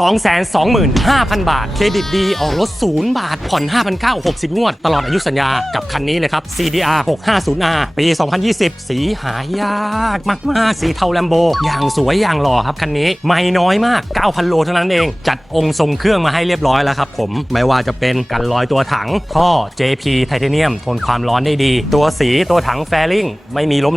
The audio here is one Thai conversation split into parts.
225,000 บาท เครดิตดีออกรถ 0 บาท ผ่อน 5,900 60 งวด ตลอดอายุสัญญากับคันนี้เลยครับ CDR 650R ปี 2020 สีหายากมาก ๆ สีเทาแลมโบ อย่างสวยอย่างหล่อครับคันนี้ ไม่น้อยมาก 9,000 โลเท่านั้นเอง จัดองค์ทรงเครื่องมาให้เรียบร้อยแล้วครับผม ไม่ว่าจะเป็นกันลอยตัวถังท่อ JP ไทเทเนียม ทนความร้อนได้ดี ตัวสีตัวถังแฟลิงไม่มีล้ม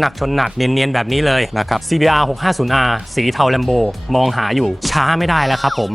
หนักชนหนักเนียนๆแบบนี้เลยนะครับ CBR 650R สีเทาแลมโบมองหาอยู่ช้าไม่ได้แล้วครับผม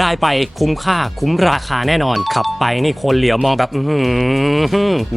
ได้ไปคุ้มค่าคุ้มราคาแน่นอน ขับไปนี่คนเหลียวมองแบบ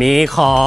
มีขอ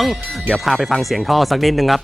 ง เดี๋ยวพาไปฟังเสียงท่อสักนิดนึงครับ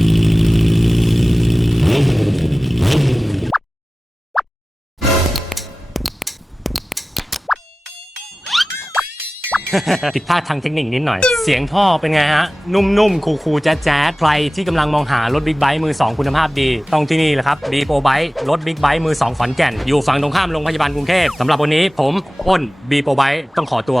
ผิดพลาดทางเทคนิคนิดหน่อย เสียงท่อเป็นไงฮะ นุ่มๆ คูลๆแจ๊ดๆใครที่กำลังมองหารถบิ๊กไบค์มือ 2 คุณภาพดี ต้องที่นี่แหละครับบีโปไบค์รถบิ๊กไบค์มือ 2 ขอนแก่น อยู่ฝั่งตรงข้ามโรงพยาบาลกรุงเทพสำหรับวันนี้ผมอ้นบีโปไบค์ต้องขอตัว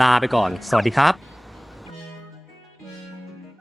ลาไปก่อน สวัสดีครับ